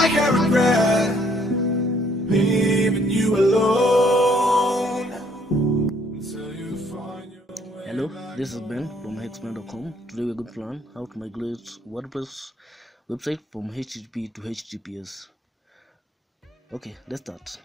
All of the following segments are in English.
I can't regret leaving you alone until you find your way. Hello, this is Ben from hacksmile.com. Today we're going to learn how to migrate WordPress website from HTTP to HTTPS. Okay, let's start.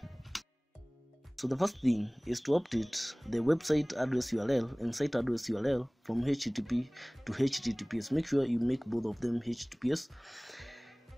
So the first thing is to update the website address URL and site address URL from HTTP to HTTPS. Make sure you make both of them HTTPS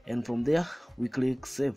and from there we click save.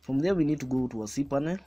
From there we need to go to a cPanel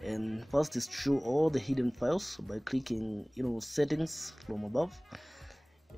and first is to show all the hidden files by clicking you know settings from above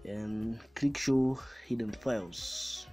and click show hidden files.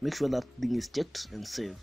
Make sure that thing is checked and save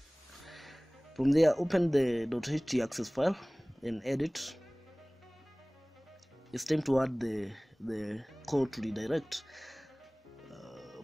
from there open the .htaccess file and edit. It's time to add the the code to redirect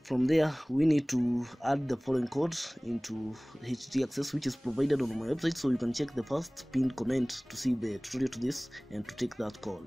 from there we need to add the following code into htaccess which is provided on my website so you can check the first pinned comment to see the tutorial to this and to take that call.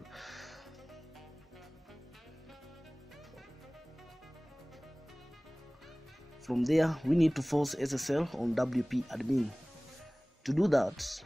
From there we need to force ssl on wp admin. To do that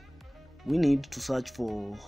we need to search for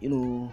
you know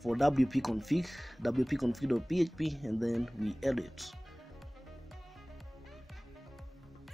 for wp config wp config.php and then we edit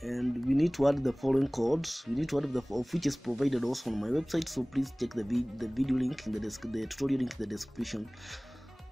and we need to add the following codes. We need to add the of which is provided also on my website so please check the, vid the video link in the the tutorial link in the description.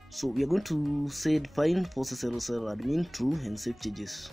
So we are going to say define force ssl admin true and save changes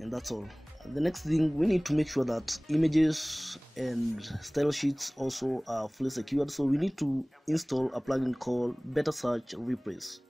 and that's all. The next thing we need to make sure that images and style sheets also are fully secured. So we need to install a plugin called better search replace.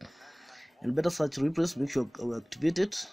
And better search replace make sure we activate it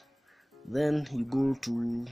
then you go to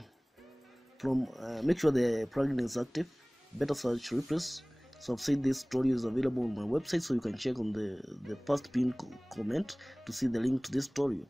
from uh, make sure the plugin is active. Better search replace. So i've said this tutorial is available on my website so you can check on the the first pin co comment to see the link to this tutorial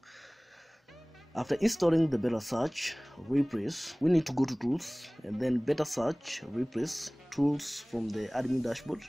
after installing the better search replace. We need to go to tools and then better search replace tools from the admin dashboard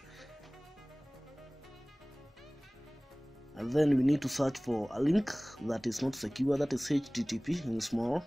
and then we need to search for a link that is not secure that is http in small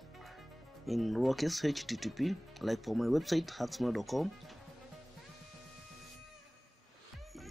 in lowercase http like for my website hacksmile.com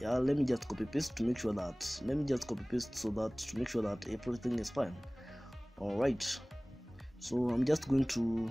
yeah let me just copy paste to make sure that let me just copy paste so that to make sure that everything is fine. All right so i'm just going to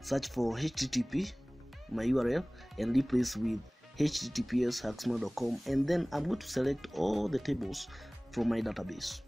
search for http my url and replace with https and then i'm going to select all the tables from my database.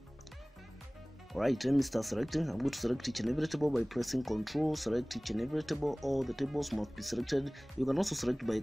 All right let me start selecting. I'm going to select each and every table by pressing control select each and every table. All the tables must be selected. You can also select by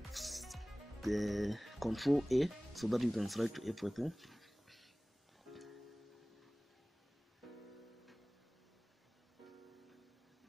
the control a so that you can select everything.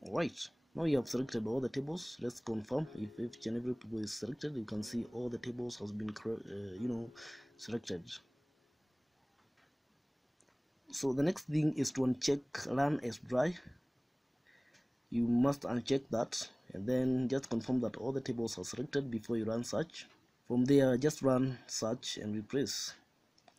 Alright, now you have selected all the tables. Let's confirm if each and every table is selected. You can see all the tables has been, uh, you know, selected. So the next thing is to uncheck run as dry. You must uncheck that and then just confirm that all the tables are selected before you run search. From there, just run search and replace.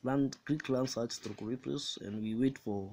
Run, click run search stroke replace and we wait for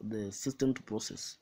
the system to process.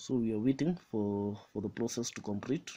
So we are waiting for for the process to complete.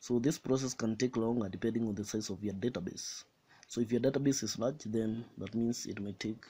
So this process can take longer depending on the size of your database. So if your database is large then that means it may take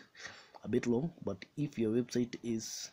a bit long. But if your website is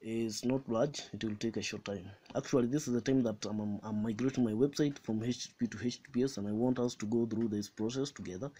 is not large it will take a short time. Actually this is the time that I'm, I'm, migrating my website from http to https and i want us to go through this process together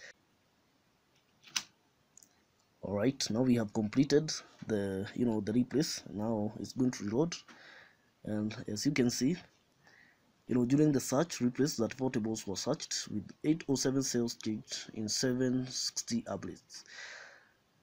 all right now we have completed the you know the replace. Now it's going to reload. And as you can see you know during the search replace that four tables were searched with 807 sales changed in 760 updates.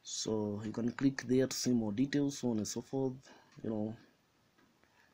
So you can click there to see more details so on and so forth you know.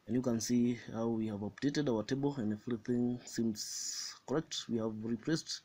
And you can see how we have updated our table and everything seems correct. We have replaced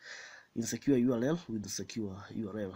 insecure url with the secure url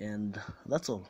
and that's all.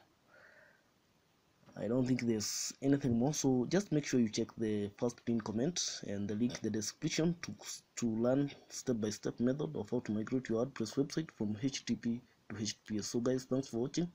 I don't think there's anything more so just make sure you check the first pin comment and the link in the description to, to learn step-by-step -step method of how to migrate your WordPress website from HTTP to https so guys thanks for watching.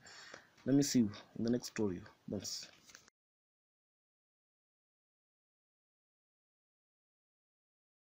Let me see you in the next tutorial. Thanks